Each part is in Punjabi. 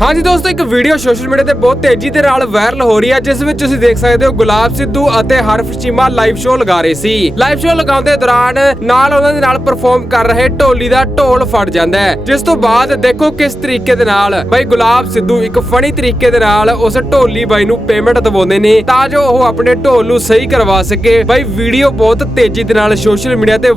ਹਾਂਜੀ ਦੋਸਤੋ, ਇੱਕ ਵੀਡੀਓ ਸੋਸ਼ਲ ਮੀਡੀਆ ਤੇ ਬਹੁਤ ਤੇਜ਼ੀ ਦੇ ਨਾਲ ਵਾਇਰਲ ਹੋ ਰਹੀ ਹੈ, ਜਿਸ ਵਿੱਚ ਤੁਸੀਂ ਦੇਖ ਸਕਦੇ ਹੋ ਗੁਲਾਬ ਸਿੱਧੂ ਅਤੇ ਹਰਫ ਚੀਮਾ ਲਾਈਵ ਸ਼ੋਅ ਲਗਾ ਰਹੇ ਸੀ। ਲਾਈਵ ਸ਼ੋਅ ਲਗਾਉਂਦੇ ਦੌਰਾਨ ਨਾਲ ਉਹਨਾਂ ਦੇ ਨਾਲ ਪਰਫਾਰਮ ਕਰ ਰਹੇ ਢੋਲੀ ਦਾ ਢੋਲ ਫਟ ਜਾਂਦਾ ਹੈ। ਜਿਸ ਤੋਂ ਬਾਅਦ ਦੇਖੋ ਕਿਸ ਤਰੀਕੇ ਦੇ ਨਾਲ ਬਾਈ ਗੁਲਾਬ ਸਿੱਧੂ ਇੱਕ ਫਨੀ ਤਰੀਕੇ ਦੇ ਨਾਲ ਉਸ ਢੋਲੀ ਬਾਈ ਨੂੰ ਪੇਮੈਂਟ ਦਵਾਉਂਦੇ ਨੇ, ਤਾਂ ਜੋ ਉਹ ਆਪਣੇ ਢੋਲ ਨੂੰ ਸਹੀ ਕਰਵਾ ਸਕੇ। ਬਾਈ ਵੀਡੀਓ ਬਹੁਤ ਤੇਜ਼ੀ ਦੇ ਨਾਲ ਸੋਸ਼ਲ ਮੀਡੀਆ ਤੇ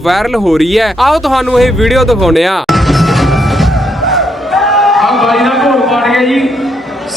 ਵਾਇਰਲ ਹੋ ਰਹੀ ਹੈ। ਆਓ ਤੁਹਾਨੂੰ ਇਹ ਵੀਡੀਓ ਦਿਖਾਉਂਦੇ ਆ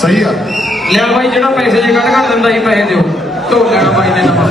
ਸਹੀ ਆ। ਲਿਆ ਬਾਈ ਜਿਹੜਾ ਪੈਸੇ ਜੇ ਕੱਢ ਕੱਢ ਦਿੰਦਾ ਸੀ ਪੈਸੇ ਦਿਓ। ਢੋਲ ਲੈਣਾ ਬਾਈ ਨੇ ਨਵਾਂ।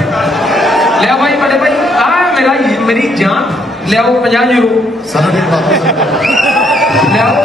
ਲਿਆ ਬਾਈ ਵੱਡੇ ਬਾਈ ਆ ਮੇਰਾ ਮੇਰੀ ਜਾਨ। ਲਿਆਓ 50 ਯੂਰੋ ਸਾਰਾ ਦਿਨ ਵਾਪਸ ਲਿਆਓ।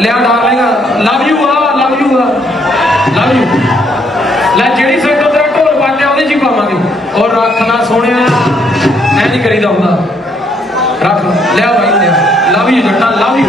ਲਿਆ ਡਾਰਲਿੰਗ ਲਵ ਯੂ ਆ ਲਵ ਯੂ ਆ। ਲਵ ਯੂ ਲੈ ਜਿਹੜੀ ਸਾਈਡ ਤੇਰਾ ਢੋਲ ਪਾਟਿਆ ਉਹਦੇ ਚ ਹੀ ਪਾਵਾਂਗੇ। ਔਰ ਰੱਖ ਨਾ ਸੋਹਣਿਆ। ਐ ਨਹੀਂ ਕਰੀਦਾ ਹੁੰਦਾ। ਰੱਖ ਲਿਆ ਬਾਈ ਲਿਆ। ਲਵ ਯੂ ਜੱਟਾ ਲਵ ਯੂ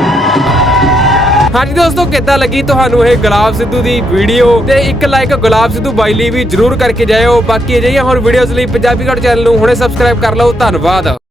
ਹਾਂਜੀ ਦੋਸਤੋ, ਕਿੱਦਾਂ ਲੱਗੀ ਤੁਹਾਨੂੰ ਇਹ ਗੁਲਾਬ ਸਿੱਧੂ ਦੀ ਵੀਡੀਓ? ਤੇ ਇੱਕ ਲਾਈਕ ਗੁਲਾਬ ਸਿੱਧੂ ਬਾਈ ਲਈ ਵੀ ਜਰੂਰ ਕਰਕੇ ਜਾਇਓ। ਬਾਕੀ ਅਜਿਹੀਆਂ ਹੋਰ ਵੀਡੀਓਜ਼ ਲਈ ਪੰਜਾਬੀ ਘੜ ਚੈਨਲ ਨੂੰ ਹੁਣੇ ਸਬਸਕ੍ਰਾਈਬ ਕਰ ਲਓ। ਧੰਨਵਾਦ।